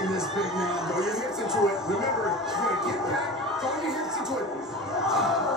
using this big man. Throw your hips into it. Remember, you gotta get back. Throw your hips into it.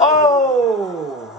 Oh!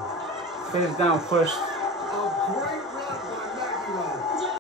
Face down push. A great